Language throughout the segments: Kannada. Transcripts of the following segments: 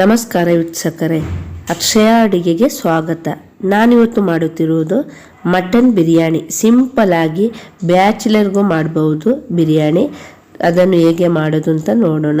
ನಮಸ್ಕಾರ ವೀಕ್ಷಕರೇ. ಅಕ್ಷಯ ಅಡುಗೆಗೆ ಸ್ವಾಗತ. ನಾನಿವತ್ತು ಮಾಡುತ್ತಿರುವುದು ಮಟನ್ ಬಿರಿಯಾನಿ. ಸಿಂಪಲ್ ಆಗಿ ಬ್ಯಾಚುಲರ್ಗೂ ಮಾಡಬಹುದು ಬಿರಿಯಾನಿ. ಅದನ್ನು ಹೇಗೆ ಮಾಡೋದು ಅಂತ ನೋಡೋಣ.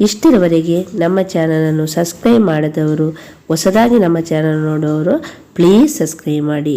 ಇಷ್ಟಿರವರೆಗೆ ನಮ್ಮ ಚಾನಲನ್ನು ಸಬ್ಸ್ಕ್ರೈಬ್ ಮಾಡದವರು, ಹೊಸದಾಗಿ ನಮ್ಮ ಚಾನಲ್ ನೋಡೋರು, ಪ್ಲೀಸ್ ಸಬ್ಸ್ಕ್ರೈಬ್ ಮಾಡಿ.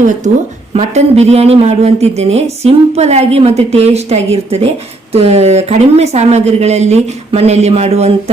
ನಾನಿವತ್ತು ಮಟನ್ ಬಿರಿಯಾನಿ ಮಾಡುವಂತಿದ್ದೇನೆ. ಸಿಂಪಲ್ ಆಗಿ ಮತ್ತೆ ಟೇಸ್ಟ್ ಆಗಿರ್ತದೆ. ಕಡಿಮೆ ಸಾಮಗ್ರಿಗಳಲ್ಲಿ ಮನೆಯಲ್ಲಿ ಮಾಡುವಂತ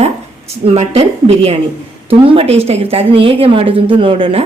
ಮಟನ್ ಬಿರಿಯಾನಿ. ತುಂಬಾ ಟೇಸ್ಟ್ ಆಗಿರ್ತದೆ ಅದನ್ನ ಹೇಗೆ ಮಾಡೋದು ಅಂತ ನೋಡೋಣ.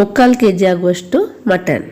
ಮುಕ್ಕಾಲು ಕೆ ಜಿ ಆಗುವಷ್ಟು ಮಟನ್.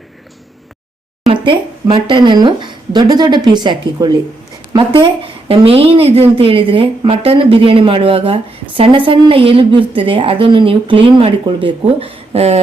ಮತ್ತೆ ಮಟನ್ ಅನ್ನು ದೊಡ್ಡ ದೊಡ್ಡ ಪೀಸ್ ಹಾಕಿಕೊಳ್ಳಿ. ಮತ್ತೆ ಮೇನ್ ಇದು ಅಂತ ಹೇಳಿದ್ರೆ ಮಟನ್ ಬಿರಿಯಾನಿ ಮಾಡುವಾಗ ಸಣ್ಣ ಸಣ್ಣ ಎಲುಬು ಇರ್ತದೆ. ಅದನ್ನು ನೀವು ಕ್ಲೀನ್ ಮಾಡಿಕೊಳ್ಬೇಕು.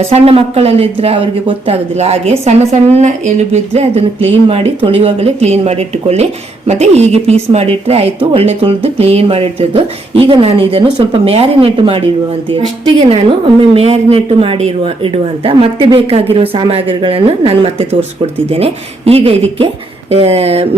ಸಣ್ಣ ಮಕ್ಕಳಲ್ಲಿದ್ರೆ ಅವರಿಗೆ ಗೊತ್ತಾಗೋದಿಲ್ಲ. ಹಾಗೆ ಸಣ್ಣ ಸಣ್ಣ ಎಲು ಬಿದ್ರೆ ಅದನ್ನು ಕ್ಲೀನ್ ಮಾಡಿ ತೊಳೆಯುವಾಗಲೇ ಕ್ಲೀನ್ ಮಾಡಿ ಇಟ್ಟುಕೊಳ್ಳಿ. ಮತ್ತೆ ಹೀಗೆ ಪೀಸ್ ಮಾಡಿಟ್ರೆ ಆಯ್ತು, ಒಳ್ಳೆ ತೊಳೆದು ಕ್ಲೀನ್ ಮಾಡಿಟ್ಟಿದ್ದು ಈಗ ನಾನು ಇದನ್ನು ಸ್ವಲ್ಪ ಮ್ಯಾರಿನೇಟ್ ಮಾಡಿರುವ ಅಂತ ಅಷ್ಟಿಗೆ ನಾನು ಒಮ್ಮೆ ಮ್ಯಾರಿನೇಟ್ ಮಾಡಿರುವ ಇಡುವಂತ ಮತ್ತೆ ಬೇಕಾಗಿರುವ ಸಾಮಗ್ರಿಗಳನ್ನು ನಾನು ಮತ್ತೆ ತೋರಿಸ್ಕೊಡ್ತಿದ್ದೇನೆ. ಈಗ ಇದಕ್ಕೆ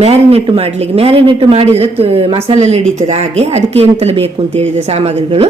ಮ್ಯಾರಿನೇಟ್ ಮಾಡಲಿಕ್ಕೆ ಮ್ಯಾರಿನೇಟ್ ಮಾಡಿದ್ರೆ ಮಸಾಲೆ ಹಿಡಿತದೆ. ಹಾಗೆ ಅದಕ್ಕೆ ಎಂತೆಲ್ಲ ಬೇಕು ಅಂತ ಹೇಳಿದ ಸಾಮಗ್ರಿಗಳು.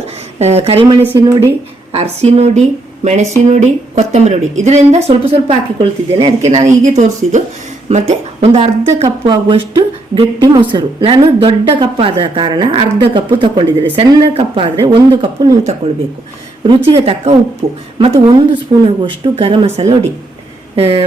ಕರಿಮೆಣಸಿ ನೋಡಿ ಅರಸಿ ನೋಡಿ ಮೆಣಸಿ ನೋಡಿ, ಕೊತ್ತಂಬರಿ ನೋಡಿ. ಇದರಿಂದ ಸ್ವಲ್ಪ ಸ್ವಲ್ಪ ಹಾಕಿಕೊಳ್ತಿದ್ದೇನೆ. ಅದಕ್ಕೆ ನಾನು ಹೀಗೆ ತೋರಿಸಿದ್ದು. ಮತ್ತೆ ಒಂದು ಅರ್ಧ ಕಪ್ ಆಗುವಷ್ಟು ಗಟ್ಟಿ ಮೊಸರು. ನಾನು ದೊಡ್ಡ ಕಪ್ ಆದ ಕಾರಣ ಅರ್ಧ ಕಪ್ಪು ತಗೊಂಡಿದ್ದೇನೆ ಸಣ್ಣ ಕಪ್ ಆದರೆ ಒಂದು ಕಪ್ಪು ನೀವು ತಗೊಳ್ಬೇಕು ರುಚಿಗೆ ತಕ್ಕ ಉಪ್ಪು. ಮತ್ತು ಒಂದು ಸ್ಪೂನ್ ಆಗುವಷ್ಟು ಗರಂ ಮಸಾಲ ಹೊಡಿ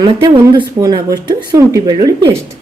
ಮತ್ತೆ ಒಂದು ಸ್ಪೂನ್ ಆಗುವಷ್ಟು ಶುಂಠಿ ಬೆಳ್ಳುಳ್ಳಿ ಪೇಸ್ಟ್.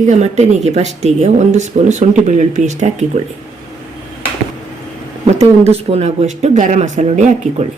ಈಗ ಮಟನಿಗೆ ಫಸ್ಟಿಗೆ ಒಂದು ಸ್ಪೂನ್ ಶುಂಠಿ ಬೆಳ್ಳುಳ್ಳಿ ಪೇಸ್ಟ್ ಹಾಕಿಕೊಳ್ಳಿ. ಮತ್ತೆ ಒಂದು ಸ್ಪೂನ್ ಆಗುವಷ್ಟು ಗರಂ ಮಸಾಲೆ ಹುಡಿ ಹಾಕಿಕೊಳ್ಳಿ.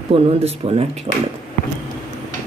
ಸ್ಪೂನ್, ಒಂದು ಸ್ಪೂನ್ ಹಾಕಿಕೊಳ್ಳೋದು.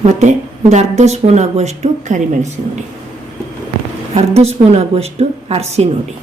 ಮತ್ತು ಒಂದು ಅರ್ಧ ಸ್ಪೂನ್ ಆಗುವಷ್ಟು ಕರಿಮೆಣಸಿನ ಹುಡಿ ಅರ್ಧ ಸ್ಪೂನ್ ಆಗುವಷ್ಟು ಅರಸಿನ ನೋಡಿ.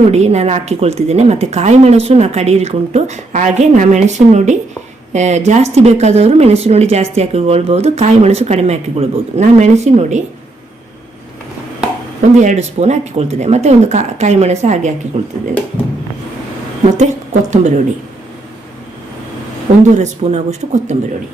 ನೋಡಿ ನಾನು ಹಾಕಿಕೊಳ್ತಿದ್ದೇನೆ. ಮತ್ತು ಕಾಯಿ ಮೆಣಸು ನಾ ಕಡಿಯಲಿಕ್ಕುಂಟು ಹಾಗೆ ನಾ ಮೆಣಸಿನ ನೋಡಿ ಜಾಸ್ತಿ ಬೇಕಾದವರು ಮೆಣಸಿನ ನೋಡಿ ಜಾಸ್ತಿ ಹಾಕಿಕೊಳ್ಬೋದು ಕಾಯಿ ಮೆಣಸು ಕಡಿಮೆ ಹಾಕಿಕೊಳ್ಬೋದು ನಾನು ಮೆಣಸಿನ ನೋಡಿ ಒಂದು ಎರಡು ಸ್ಪೂನ್ ಹಾಕಿಕೊಳ್ತಿದ್ದೆ ಮತ್ತು ಒಂದು ಕಾಯಿ ಮೆಣಸು ಹಾಗೆ ಹಾಕಿಕೊಳ್ತಿದ್ದೇನೆ. ಮತ್ತೆ ಕೊತ್ತಂಬರಿ ಹುಡಿ. ಒಂದೂವರೆ ಸ್ಪೂನ್ ಆಗುವಷ್ಟು ಕೊತ್ತಂಬರಿ ಹುಡಿ.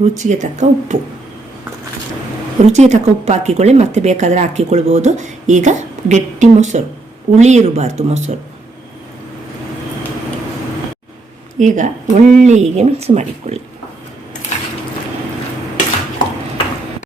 ರುಚಿಗೆ ತಕ್ಕ ಉಪ್ಪು. ರುಚಿಗೆ ತಕ್ಕ ಉಪ್ಪು ಹಾಕಿಕೊಳ್ಳಿ, ಮತ್ತೆ ಬೇಕಾದರೆ ಹಾಕಿಕೊಳ್ಬೋದು. ಈಗ ಗಟ್ಟಿ ಮೊಸರು ಹುಳಿ ಇರಬಾರ್ದು ಮೊಸರು. ಈಗ ಒಳ್ಳೆಗೆ ಮಿಕ್ಸ್ ಮಾಡಿಕೊಳ್ಳಿ.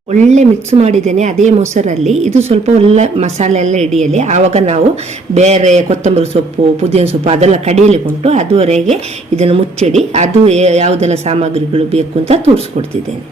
ಒಳ್ಳೆ ಮಿಕ್ಸ್ ಮಾಡಿದ್ದೇನೆ ಅದೇ ಮೊಸರಲ್ಲಿ. ಇದು ಸ್ವಲ್ಪ ಒಳ್ಳೆ ಮಸಾಲೆ ಎಲ್ಲ ಹಿಡಿಯಲಿ. ಆವಾಗ ನಾವು ಬೇರೆ ಕೊತ್ತಂಬರಿ ಸೊಪ್ಪು, ಪುದೀನ ಸೊಪ್ಪು ಅದೆಲ್ಲ ಕಡಿಯಲಿಕ್ಕೆ ಉಂಟು ಅದುವರೆಗೆ ಇದನ್ನು ಮುಚ್ಚಿಡಿ. ಅದು ಯಾವುದೆಲ್ಲ ಸಾಮಗ್ರಿಗಳು ಬೇಕು ಅಂತ ತೋರಿಸ್ಕೊಡ್ತಿದ್ದೇನೆ.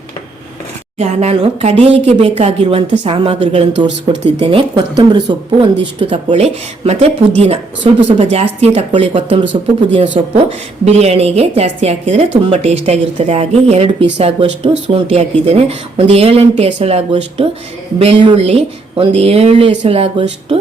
ಈಗ ನಾನು ಕಡಿಯಲಿಕ್ಕೆ ಬೇಕಾಗಿರುವಂಥ ಸಾಮಗ್ರಿಗಳನ್ನು ತೋರಿಸ್ಕೊಡ್ತಿದ್ದೇನೆ. ಕೊತ್ತಂಬರಿ ಸೊಪ್ಪು ಒಂದಿಷ್ಟು ತಕೊಳ್ಳಿ ಮತ್ತೆ ಪುದೀನ. ಸ್ವಲ್ಪ ಸ್ವಲ್ಪ ಜಾಸ್ತಿಯೇ ತಕೊಳ್ಳಿ ಕೊತ್ತಂಬರಿ ಸೊಪ್ಪು, ಪುದೀನ ಸೊಪ್ಪು. ಬಿರಿಯಾನಿಗೆ ಜಾಸ್ತಿ ಹಾಕಿದರೆ ತುಂಬ ಟೇಸ್ಟ್ ಆಗಿರ್ತದೆ. ಹಾಗೆ ಎರಡು ಪೀಸ್ ಆಗುವಷ್ಟು ಶುಂಠಿ ಹಾಕಿದ್ದೇನೆ. ಒಂದು ಏಳೆಂಟು ಎಸಳಾಗುವಷ್ಟು ಬೆಳ್ಳುಳ್ಳಿ. ಒಂದು ಏಳು ಎಸಳಾಗುವಷ್ಟು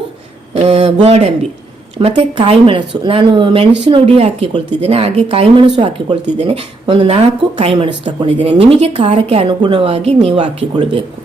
ಗೋಡಂಬಿ. ಮತ್ತೆ ಕಾಯಿ ಮೆಣಸು ನಾನು ಮೆಣಸಿನ ಹುಡಿ ಹಾಕಿಕೊಳ್ತಿದ್ದೇನೆ, ಹಾಗೆ ಕಾಯಿ ಮೆಣಸು ಹಾಕಿಕೊಳ್ತಿದ್ದೇನೆ. ಒಂದು ನಾಲ್ಕು ಕಾಯಿ ಮೆಣಸು ತಗೊಂಡಿದ್ದೇನೆ ನಿಮಗೆ ಖಾರಕ್ಕೆ ಅನುಗುಣವಾಗಿ ನೀವು ಹಾಕಿಕೊಳ್ಬೇಕು.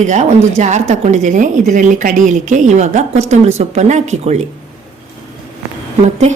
ಈಗ ಒಂದು ಜಾರ್ ತಗೊಂಡಿದ್ದೇನೆ ಇದರಲ್ಲಿ ಕಡಿಯಲಿಕ್ಕೆ ಇವಾಗ ಕೊತ್ತಂಬರಿ ಸೊಪ್ಪನ್ನು ಹಾಕಿಕೊಳ್ಳಿ. ಮತ್ತೆ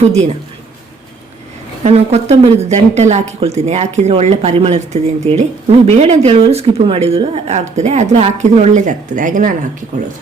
ಪುದೀನ. ನಾನು ಕೊತ್ತಂಬರಿದು ದಂಟಲ್ಲಿ ಹಾಕಿಕೊಳ್ತೀನಿ. ಹಾಕಿದ್ರೆ ಒಳ್ಳೆ ಪರಿಮಳ ಇರ್ತದೆ ಅಂತೇಳಿ. ನೀವು ಬೇಡ ಅಂತ ಹೇಳುವರು ಸ್ಕಿಪ್ ಮಾಡಿದ್ರು ಆಗ್ತದೆ, ಆದರೆ ಹಾಕಿದ್ರೆ ಒಳ್ಳೇದಾಗ್ತದೆ. ಹಾಗೆ ನಾನು ಹಾಕಿಕೊಳ್ಳೋದು.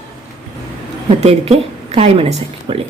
ಮತ್ತು ಇದಕ್ಕೆ ಕಾಯಿ ಮೆಣಸು ಹಾಕಿಕೊಳ್ಳಿ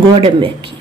ಗೋಡಂಬಿ ಅಕ್ಕಿ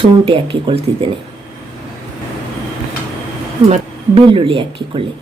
ಶುಂಠಿ ಹಾಕಿಕೊಳ್ತಿದ್ದೇನೆ. ಮತ್ತು ಬೆಳ್ಳುಳ್ಳಿ ಹಾಕಿಕೊಳ್ಳಿ.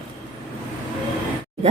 ಈಗ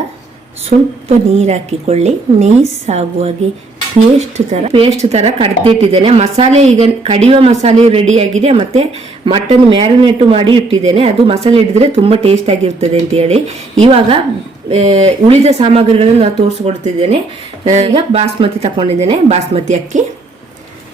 ಸ್ವಲ್ಪ ನೀರು ಹಾಕಿಕೊಳ್ಳಿ. ನೈಸ್ ಪೇಸ್ಟ್ ತರ ಪೇಸ್ಟ್ ತರ ಕಡ್ದಿಟ್ಟಿದ್ದೇನೆ. ಮಸಾಲೆ ಈಗ ಕಡಿಯುವ ಮಸಾಲೆ ರೆಡಿ ಆಗಿದೆ. ಮತ್ತೆ ಮಟನ್ ಮ್ಯಾರಿನೇಟ್ ಮಾಡಿ ಇಟ್ಟಿದ್ದೇನೆ. ಅದು ಮಸಾಲೆ ಹಿಡಿದ್ರೆ ತುಂಬಾ ಟೇಸ್ಟ್ ಆಗಿರ್ತದೆ ಅಂತ ಹೇಳಿ. ಇವಾಗ ಉಳಿದ ಸಾಮಗ್ರಿಗಳನ್ನು ನಾನು ತೋರಿಸ್ಕೊಡ್ತಿದ್ದೇನೆ. ಈಗ ಬಾಸ್ಮತಿ ತಕೊಂಡಿದ್ದೇನೆ ಬಾಸ್ಮತಿ ಅಕ್ಕಿ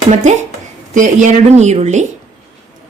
ಮತ್ತೆ ಎರಡು ನೀರುಳ್ಳಿ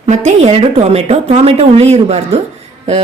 ಮತ್ತೆ ಎರಡು ಟೊಮೆಟೊ. ಟೊಮೆಟೊ ಹುಳಿ ಇರಬಾರ್ದು.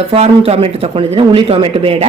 ಫಾರ್ಮ್ ಟೊಮೆಟೊ ತಗೊಂಡಿದ್ದೇನೆ ಹುಳಿ ಟೊಮೆಟೊ ಬೇಡ.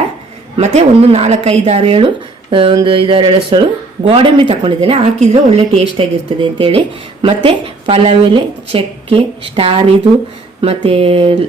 ಮತ್ತೆ ಒಂದು ನಾಲ್ಕೈದಾರು ಏಳು ಆ, ಒಂದು ಐದಾರು ಎಳಸಳು ಗೋಡಂಬಿ ತಗೊಂಡಿದ್ದೇನೆ ಹಾಕಿದ್ರೆ ಒಳ್ಳೆ ಟೇಸ್ಟ್ ಆಗಿರ್ತದೆ ಅಂತೇಳಿ. ಮತ್ತೆ ಪಲಾವ್ ಎಲೆ, ಚಕ್ಕೆ, ಸ್ಟಾರ್ ಇದು, ಮತ್ತೆ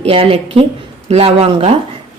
ಏಲಕ್ಕಿ, ಲವಂಗ,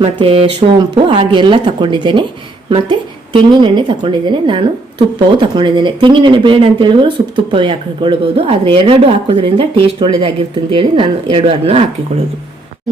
ಮತ್ತು ಸೋಂಪು ಹಾಗೆಲ್ಲ ತಗೊಂಡಿದ್ದೇನೆ ಮತ್ತು ತೆಂಗಿನೆಣ್ಣೆ ತಗೊಂಡಿದ್ದೇನೆ ನಾನು ತುಪ್ಪವು ತಗೊಂಡಿದ್ದೇನೆ ತೆಂಗಿನೆಣ್ಣೆ ಬೇಡ ಅಂತ ಹೇಳಿದ್ರು ಸುಪ್ ತುಪ್ಪವೇ ಹಾಕಿಕೊಳ್ಳಬಹುದು. ಆದರೆ ಎರಡು ಹಾಕೋದ್ರಿಂದ ಟೇಸ್ಟ್ ಒಳ್ಳೇದಾಗಿರುತ್ತೆ ಅಂತೇಳಿ ನಾನು ಎರಡು ಅದನ್ನ ಹಾಕಿಕೊಳ್ಳೋದು.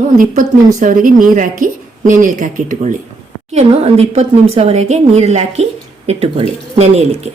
ಒಂದು ಇಪ್ಪತ್ತು ನಿಮಿಷವರೆಗೆ ನೀರು ಹಾಕಿ, ನೆನೆಯಲಿಕ್ಕೆ ಹಾಕಿ ಇಟ್ಟುಕೊಳ್ಳಿ. ಅಕ್ಕಿಯನ್ನು ಒಂದು ಇಪ್ಪತ್ತು ನಿಮಿಷವರೆಗೆ ನೀರಲ್ಲಿ ಹಾಕಿ ಇಟ್ಟುಕೊಳ್ಳಿ, ನೆನೆಯಲಿಕ್ಕೆ.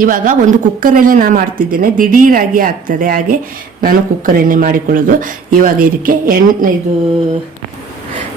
ಇವಾಗ ಒಂದು ಕುಕ್ಕರಲ್ಲೇ ನಾನು ಮಾಡ್ತಿದ್ದೇನೆ. ದಿಢೀರಾಗಿ ಆಗ್ತದೆ ಹಾಗೆ ನಾನು ಕುಕ್ಕರ್ ಎಣ್ಣೆ ಮಾಡಿಕೊಳ್ಳೋದು. ಇವಾಗ ಇದಕ್ಕೆ ಎಣ್ಣೆ, ಇದು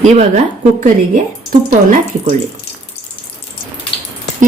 ಇವಾಗ ಕುಕ್ಕರಿಗೆ ತುಪ್ಪವನ್ನು ಹಾಕಿಕೊಳ್ಳಿ.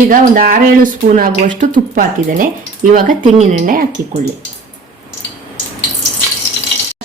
ಈಗ ಒಂದು ಆರೇಳು ಸ್ಪೂನ್ ಆಗುವಷ್ಟು ತುಪ್ಪ ಹಾಕಿದ್ದೇನೆ. ಇವಾಗ ತೆಂಗಿನೆಣ್ಣೆ ಹಾಕಿಕೊಳ್ಳಿ.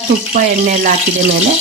ತುಪ್ಪ, ಎಣ್ಣೆ ಎಲ್ಲ ಹಾಕಿದ ಮೇಲೆ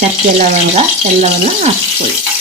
ಚಕ್ಕೆ, ಲವಂಗ ಎಲ್ಲವನ್ನು ಹಾಕಿಕೊಳ್ಳಿ.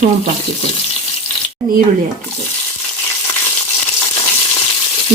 ಸೋಂಪು ಹಾಕಿಕೊಳ್ಳಿ ನೀರುಳ್ಳಿ ಹಾಕಿಕೊಳ್ಳಿ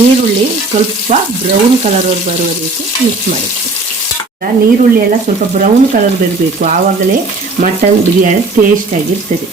ನೀರುಳ್ಳಿ ಸ್ವಲ್ಪ ಬ್ರೌನ್ ಕಲರ್ ಬರುವ ರೀತಿ ಮಿಕ್ಸ್ ಮಾಡಿಕೊಳ್ಳಿ ನೀರುಳ್ಳಿ ಎಲ್ಲ ಸ್ವಲ್ಪ ಬ್ರೌನ್ ಕಲರ್ ಬರಬೇಕು ಆವಾಗಲೇ ಮಟನ್ ಬಿರಿಯಾನಿ ಟೇಸ್ಟ್ ಆಗಿರ್ತದೆ.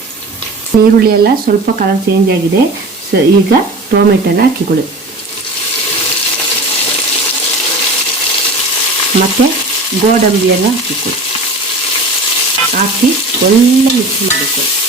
ನೀರುಳ್ಳಿ ಎಲ್ಲ ಸ್ವಲ್ಪ ಕಲರ್ ಚೇಂಜ್ ಆಗಿದೆ. ಸೊ, ಈಗ ಟೊಮೆಟೊನ ಹಾಕಿಕೊಳ್ಳಿ. ಮತ್ತು ಗೋಡಂಬಿಯನ್ನು ಹಾಕಿಕೊಳ್ಳಿ. ಹಾಕಿ ಒಳ್ಳೆ ಮಿಕ್ಸ್ ಮಾಡಿಕೊಳ್ಳಿ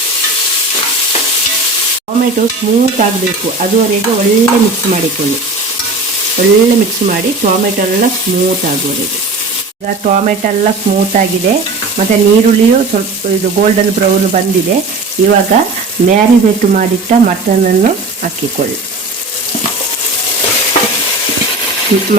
ಟೊಮೆಟೊ ಸ್ಮೂತ್ ಆಗಬೇಕು. ಅದುವರೆಗೆ ಒಳ್ಳೆ ಮಿಕ್ಸ್ ಮಾಡಿಕೊಳ್ಳಿ. ಒಳ್ಳೆ ಮಿಕ್ಸ್ ಮಾಡಿ ಟೊಮೆಟೊ ಎಲ್ಲ ಸ್ಮೂತ್ ಆಗುವರೆಗೆ. ಈಗ ಟೊಮೆಟೊ ಎಲ್ಲ ಸ್ಮೂತ್ ಆಗಿದೆ. ಮತ್ತು ನೀರುಳ್ಳಿಯು ಸ್ವಲ್ಪ ಇದು ಗೋಲ್ಡನ್ ಬ್ರೌನ್ ಬಂದಿದೆ. ಇವಾಗ ಮ್ಯಾರಿನೇಟ್ ಮಾಡಿಟ್ಟ ಮಟನನ್ನು ಹಾಕಿಕೊಳ್ಳಿ.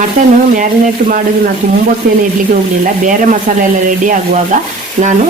ಮಟನ್ ಮ್ಯಾರಿನೇಟ್ ಮಾಡೋದು ನಾನು ತುಂಬ ಹೊತ್ತೇನು ಇಡ್ಲಿಕ್ಕೆ ಹೋಗಲಿಲ್ಲ. ಬೇರೆ ಮಸಾಲೆ ಎಲ್ಲ ರೆಡಿ ಆಗುವಾಗ ನಾನು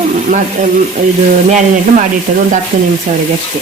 ಇದು ಮ್ಯಾರಿನೇಟ್ ಮಾಡಿಟ್ಟದು ಒಂದು ಹತ್ತು ನಿಮಿಷವರೆಗೆ ಅಷ್ಟೇ.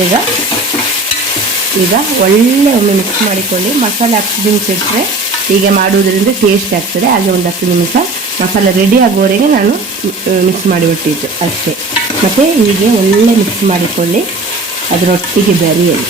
ಈಗ ಈಗ ಒಳ್ಳೆ ಒಮ್ಮೆ ಮಿಕ್ಸ್ ಮಾಡಿಕೊಳ್ಳಿ. ಮಸಾಲೆ ಹತ್ತು ನಿಮಿಷ ಇಟ್ಟರೆ ಹೀಗೆ ಮಾಡುವುದರಿಂದ ಟೇಸ್ಟ್ ಆಗ್ತದೆ. ಹಾಗೆ ಒಂದು ಹತ್ತು ನಿಮಿಷ ಮಸಾಲೆ ರೆಡಿ ಆಗುವವರೆಗೆ ನಾನು ಮಿಕ್ಸ್ ಮಾಡಿಬಿಟ್ಟಿದ್ದೆ ಅಷ್ಟೇ. ಮತ್ತು ಹೀಗೆ ಒಳ್ಳೆ ಮಿಕ್ಸ್ ಮಾಡಿಕೊಳ್ಳಿ. ಅದರೊಟ್ಟಿಗೆ ಬೆರೆಯಲಿ.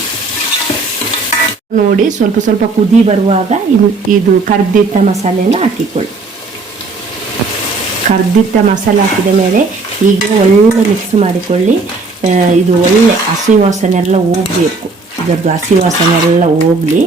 ನೋಡಿ, ಸ್ವಲ್ಪ ಸ್ವಲ್ಪ ಕುದಿ ಬರುವಾಗ ಇದು ಇದು ಕರ್ದಿಟ್ಟ ಮಸಾಲೆಯನ್ನು ಹಾಕಿಕೊಳ್ಳಿ. ಕರ್ದಿಟ್ಟ ಮಸಾಲೆ ಹಾಕಿದ ಮೇಲೆ ಈಗ ಒಳ್ಳೆ ಮಿಕ್ಸ್ ಮಾಡಿಕೊಳ್ಳಿ. ಇದು ಒಳ್ಳೆ ಹಸಿ ವಾಸನೆ ಎಲ್ಲ ಹೋಗಬೇಕು. ಇದರದ್ದು ಹಸಿ ವಾಸನೆ ಎಲ್ಲ ಹೋಗಲಿ.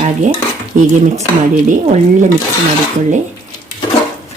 ಹಾಗೆ ಹೀಗೆ ಮಿಕ್ಸ್ ಮಾಡಿಡಿ. ಒಳ್ಳೆ ಮಿಕ್ಸ್ ಮಾಡಿಕೊಳ್ಳಿ.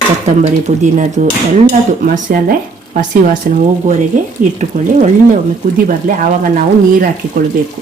ಕೊತ್ತಂಬರಿ ಪುದೀನದು ಎಲ್ಲದು ಮಸಾಲೆ ಹಸಿ ವಾಸನೆ ಹೋಗುವವರೆಗೆ ಇಟ್ಟುಕೊಳ್ಳಿ. ಒಳ್ಳೆ ಒಮ್ಮೆ ಕುದಿ ಬರಲಿ. ಆವಾಗ ನಾವು ನೀರು ಹಾಕಿಕೊಳ್ಬೇಕು.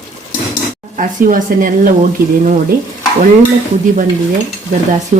ಹಸಿ ವಾಸನೆ ಎಲ್ಲ ಹೋಗಿದೆ ನೋಡಿ. ಒಳ್ಳೆ ಕುದಿ ಬಂದಿದೆ. ಇದರದ್ದು ಹಸಿ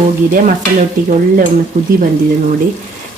ಹೋಗಿದೆ. ಮಸಾಲೆ ಒಟ್ಟಿಗೆ ಒಳ್ಳೆ ಒಮ್ಮೆ ಕುದಿ ಬಂದಿದೆ ನೋಡಿ.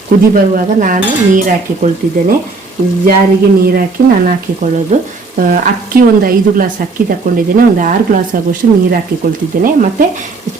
ಕುದಿ ಬರುವಾಗ ನಾನು ನೀರು ಹಾಕಿಕೊಳ್ತಿದ್ದೇನೆ. ಜಾರಿಗೆ ನೀರು ಹಾಕಿ ನಾನು ಹಾಕಿಕೊಳ್ಳೋದು. ಅಕ್ಕಿ ಒಂದು ಐದು ಗ್ಲಾಸ್ ಅಕ್ಕಿ ತಗೊಂಡಿದ್ದೇನೆ ಒಂದು ಆರು ಗ್ಲಾಸ್ ಆಗುವಷ್ಟು ನೀರು ಹಾಕಿಕೊಳ್ತಿದ್ದೇನೆ. ಮತ್ತು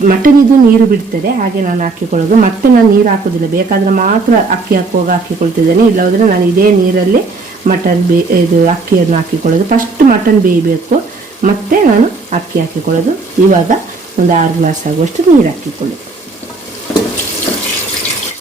ಮಟನಿದು ನೀರು ಬಿಡ್ತದೆ. ಹಾಗೆ ನಾನು ಹಾಕಿಕೊಳ್ಳೋದು. ಮತ್ತೆ ನಾನು ನೀರು ಹಾಕೋದಿಲ್ಲ. ಬೇಕಾದರೆ ಮಾತ್ರ ಅಕ್ಕಿ ಹಾಕುವಾಗ ಹಾಕಿಕೊಳ್ತಿದ್ದೇನೆ. ಇಲ್ಲವಾದರೆ ನಾನು ಇದೇ ನೀರಲ್ಲಿ ಮಟನ್ ಬೇ, ಇದು ಅಕ್ಕಿಯನ್ನು ಹಾಕಿಕೊಳ್ಳೋದು. ಫಸ್ಟ್ ಮಟನ್ ಬೇಯಬೇಕು. ಮತ್ತೆ ನಾನು ಅಕ್ಕಿ ಹಾಕಿಕೊಳ್ಳೋದು ಇವಾಗ ಒಂದು ಆರು ಗ್ಲಾಸ್ ಆಗುವಷ್ಟು ನೀರು ಹಾಕಿಕೊಳ್ಳೋದು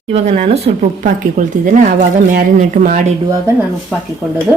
ಇವಾಗ ನಾನು ಸ್ವಲ್ಪ ಉಪ್ಪು ಹಾಕಿಕೊಳ್ತಿದ್ದೇನೆ ಆವಾಗ ಮ್ಯಾರಿನೇಟ್ ಮಾಡಿಡುವಾಗ ನಾನು ಉಪ್ಪು ಹಾಕಿಕೊಂಡದ್ದು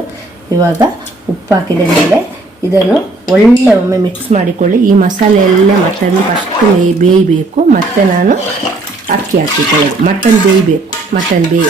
ಇವಾಗ ಉಪ್ಪು ಹಾಕಿದ ಮೇಲೆ ಇದನ್ನು ಒಳ್ಳೆ ಒಮ್ಮೆ ಮಿಕ್ಸ್ ಮಾಡಿಕೊಳ್ಳಿ ಈ ಮಸಾಲೆ ಎಲ್ಲ ಮಟನ್ ಫಸ್ಟ್ ಬೇಯಬೇಕು ಮತ್ತೆ ನಾನು ಅಕ್ಕಿ ಹಾಕಿಕೊಳ್ಳೋದು ಮಟನ್ ಬೇಯಬೇಕು ಮಟನ್ ಬೇಯ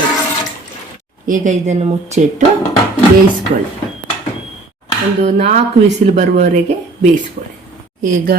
ಈಗ ಇದನ್ನು ಮುಚ್ಚಿಟ್ಟು ಬೇಯಿಸ್ಕೊಳ್ಳಿ ಒಂದು ನಾಲ್ಕು ವಿಸಿಲ್ ಬರುವವರೆಗೆ ಬೇಯಿಸ್ಕೊಳ್ಳಿ. ಈಗ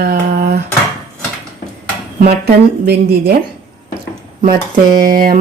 ಮಟನ್ ಬೆಂದಿದೆ. ಮತ್ತು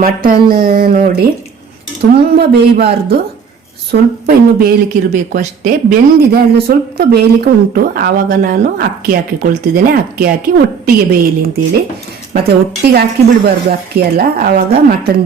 ಮಟನ್ ನೋಡಿ ತುಂಬ ಬೇಯಬಾರ್ದು. ಸ್ವಲ್ಪ ಇನ್ನು ಬೇಯಲಿಕ್ಕೆ ಇರಬೇಕು ಅಷ್ಟೇ. ಬೆಂದಿದೆ, ಆದರೆ ಸ್ವಲ್ಪ ಬೇಯಲಿಕ್ಕೆ ಉಂಟು. ಆವಾಗ ನಾನು ಅಕ್ಕಿ ಹಾಕಿಕೊಳ್ತಿದ್ದೇನೆ. ಅಕ್ಕಿ ಹಾಕಿ ಒಟ್ಟಿಗೆ ಬೇಯಲಿ ಅಂತೇಳಿ. ಮತ್ತು ಒಟ್ಟಿಗೆ ಹಾಕಿ ಬಿಡಬಾರ್ದು, ಅಕ್ಕಿ ಅಲ್ಲ. ಆವಾಗ ಮಟನ್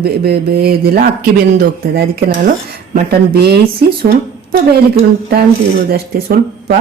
ಬೇಯೋದಿಲ್ಲ. ಅಕ್ಕಿ ಬೆಂದು ಹೋಗ್ತದೆ ಅದಕ್ಕೆ ನಾನು ಮಟನ್ ಬೇಯಿಸಿ ಸ್ವಲ್ಪ ಬೇಯಲಿಕ್ಕೆ ಉಂಟ ಅಂತ ಇರುವುದಷ್ಟೇ ಸ್ವಲ್ಪ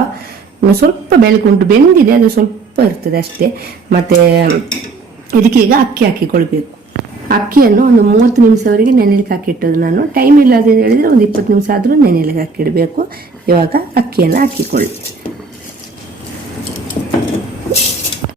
ಸ್ವಲ್ಪ ಬೇಯಲಿಕ್ಕೆ ಉಂಟು, ಬೆಂದಿದೆ, ಅದು ಸ್ವಲ್ಪ ಇರ್ತದೆ ಅಷ್ಟೇ. ಮತ್ತೆ ಇದಕ್ಕೆ ಈಗ ಅಕ್ಕಿ ಹಾಕಿಕೊಳ್ಬೇಕು. ಅಕ್ಕಿಯನ್ನು ಒಂದು ಮೂವತ್ತು ನಿಮಿಷವರೆಗೆ ನೆನೆಲಿಕ್ಕೆ ಹಾಕಿಟ್ಟದು ನಾನು. ಟೈಮ್ ಇಲ್ಲ ಅಂತ ಹೇಳಿದರೆ ಒಂದು ಇಪ್ಪತ್ತು ನಿಮಿಷ ಆದರೂ ನೆನೆಲಿಕ್ಕೆ ಹಾಕಿಡಬೇಕು ಇವಾಗ ಅಕ್ಕಿಯನ್ನು ಹಾಕಿಕೊಳ್ಳಿ.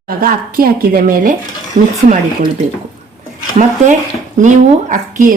ಇವಾಗ ಅಕ್ಕಿ ಹಾಕಿದ ಮೇಲೆ ಮಿಕ್ಸ್ ಮಾಡಿಕೊಳ್ಬೇಕು. ಮತ್ತೆ ನೀವು ಅಕ್ಕಿ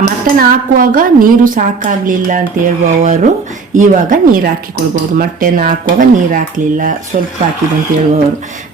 ಮಟನ್ ಹಾಕುವಾಗ ನೀರು ಸಾಕಾಗಲಿಲ್ಲ ಅಂತ ಹೇಳುವವರು ಇವಾಗ ನೀರು ಹಾಕಿಕೊಳ್ಬೋದು ಮಟನ್ ಹಾಕುವಾಗ ನೀರು ಹಾಕಲಿಲ್ಲ. ಸ್ವಲ್ಪ ಹಾಕಿದೆ ಅಂತ ಹೇಳುವವರು.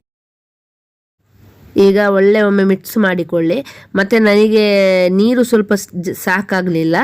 ಈಗ ಒಳ್ಳೆ ಒಮ್ಮೆ ಮಿಕ್ಸ್ ಮಾಡಿಕೊಳ್ಳಿ. ಮತ್ತು ನನಗೆ ನೀರು ಸ್ವಲ್ಪ ಸಾಕಾಗಲಿಲ್ಲ.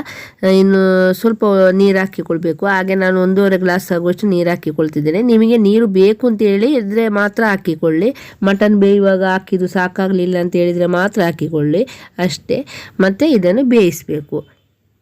ಇನ್ನು ಸ್ವಲ್ಪ ನೀರು ಹಾಕಿಕೊಳ್ಬೇಕು. ಹಾಗೆ ನಾನು ಒಂದೂವರೆ ಗ್ಲಾಸ್ ಆಗುವಷ್ಟು ನೀರು ಹಾಕಿಕೊಳ್ತಿದ್ದೇನೆ. ನಿಮಗೆ ನೀರು ಬೇಕು ಅಂತ ಹೇಳಿ ಇದ್ರೆ ಮಾತ್ರ ಹಾಕಿಕೊಳ್ಳಿ. ಮಟನ್ ಬೇಯುವಾಗ ಹಾಕಿದ್ದು ಸಾಕಾಗಲಿಲ್ಲ ಅಂತ ಹೇಳಿದರೆ ಮಾತ್ರ ಹಾಕಿಕೊಳ್ಳಿ. ಅಷ್ಟೇ. ಮತ್ತು ಇದನ್ನು ಬೇಯಿಸಬೇಕು.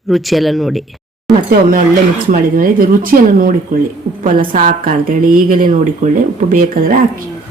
ರುಚಿಯೆಲ್ಲ ನೋಡಿ. ಮತ್ತೆ ಒಮ್ಮೆ ಒಳ್ಳೆ ಮಿಕ್ಸ್ ಮಾಡಿದ್ಮೇಲೆ ಇದು ರುಚಿಯನ್ನು ನೋಡಿಕೊಳ್ಳಿ. ಉಪ್ಪೆಲ್ಲ ಸಾಕ ಅಂತೇಳಿ ಈಗಲೇ ನೋಡಿಕೊಳ್ಳಿ. ಉಪ್ಪು ಬೇಕಾದರೆ ಹಾಕಿ.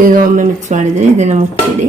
ಇದು ಒಮ್ಮೆ ಮಿಕ್ಸ್ ಮಾಡಿದರೆ ಇದನ್ನು ಮುಚ್ಚಿಡಿ.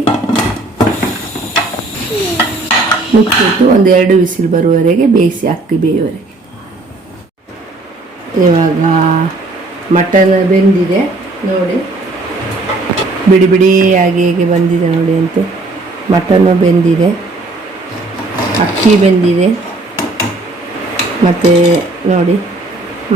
ಮುಚ್ಚಿಟ್ಟು ಒಂದು ಎರಡು ಬಿಸಿಲು ಬರುವವರೆಗೆ ಬೇಯಿಸಿ ಅಕ್ಕಿ ಬೇಯುವವರೆಗೆ. ಇವಾಗ ಮಟನ್ ಬೆಂದಿದೆ, ನೋಡಿ. ಬಿಡಿ ಬಿಡಿಯಾಗಿ ಹೇಗೆ ಬಂದಿದೆ ನೋಡಿ ಅಂತ. ಮಟನ್ನು ಬೆಂದಿದೆ, ಅಕ್ಕಿ ಬೆಂದಿದೆ. ಮತ್ತು ನೋಡಿ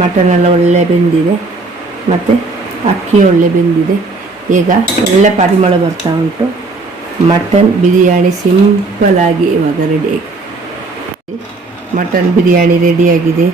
ಮಟನ್ ಎಲ್ಲ ಒಳ್ಳೆ ಬೆಂದಿದೆ, ಮತ್ತು ಅಕ್ಕಿ ಒಳ್ಳೆ ಬೆಂದಿದೆ. ಈಗ ಒಳ್ಳೆ ಪರಿಮಳ ಬರ್ತಾ ಉಂಟು. ಮಟನ್ ಬಿರಿಯಾನಿ ಸಿಂಪಲ್ ಆಗಿ ಇವಾಗ ರೆಡಿ ಮಟನ್ ಬಿರಿಯಾನಿ ರೆಡಿಯಾಗಿದೆ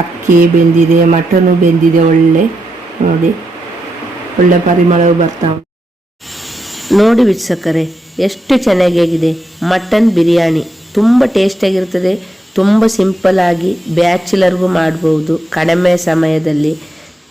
ಅಕ್ಕಿ ಬೆಂದಿದೆ, ಮಟನು ಬೆಂದಿದೆ, ಒಳ್ಳೆ. ನೋಡಿ, ಒಳ್ಳೆ ಪರಿಮಳವು ಬರ್ತಾ ಉಂಟು. ನೋಡಿ ವೀಕ್ಷಕರೇ, ಎಷ್ಟು ಚೆನ್ನಾಗಿದೆ ಮಟನ್ ಬಿರಿಯಾನಿ ತುಂಬ ಟೇಸ್ಟಾಗಿರ್ತದೆ ತುಂಬ ಸಿಂಪಲ್ ಆಗಿ ಬ್ಯಾಚುಲರ್ಗೂ ಮಾಡ್ಬೋದು. ಕಡಿಮೆ ಸಮಯದಲ್ಲಿ,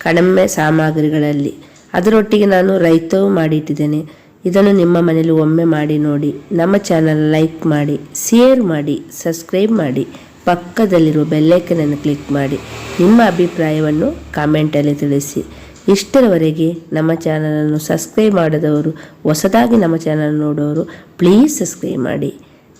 ಕಡಿಮೆ ಸಾಮಗ್ರಿಗಳಲ್ಲಿ. ಅದರೊಟ್ಟಿಗೆ ನಾನು ರೈತವು ಮಾಡಿಟ್ಟಿದ್ದೇನೆ. ಇದನ್ನು ನಿಮ್ಮ ಮನೇಲಿ ಒಮ್ಮೆ ಮಾಡಿ ನೋಡಿ. ನಮ್ಮ ಚಾನಲ್ ಲೈಕ್ ಮಾಡಿ, ಶೇರ್ ಮಾಡಿ, ಸಬ್ಸ್ಕ್ರೈಬ್ ಮಾಡಿ, ಪಕ್ಕದಲ್ಲಿರುವ ಬೆಲ್ಲೈಕನನ್ನು ಕ್ಲಿಕ್ ಮಾಡಿ. ನಿಮ್ಮ ಅಭಿಪ್ರಾಯವನ್ನು ಕಾಮೆಂಟಲ್ಲಿ ತಿಳಿಸಿ. ಇಷ್ಟರವರೆಗೆ ನಮ್ಮ ಚಾನಲನ್ನು ಸಬ್ಸ್ಕ್ರೈಬ್ ಮಾಡದವರು, ಹೊಸದಾಗಿ ನಮ್ಮ ಚಾನಲ್ ನೋಡೋರು, ಪ್ಲೀಸ್ ಸಬ್ಸ್ಕ್ರೈಬ್ ಮಾಡಿ.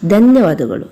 ಧನ್ಯವಾದಗಳು.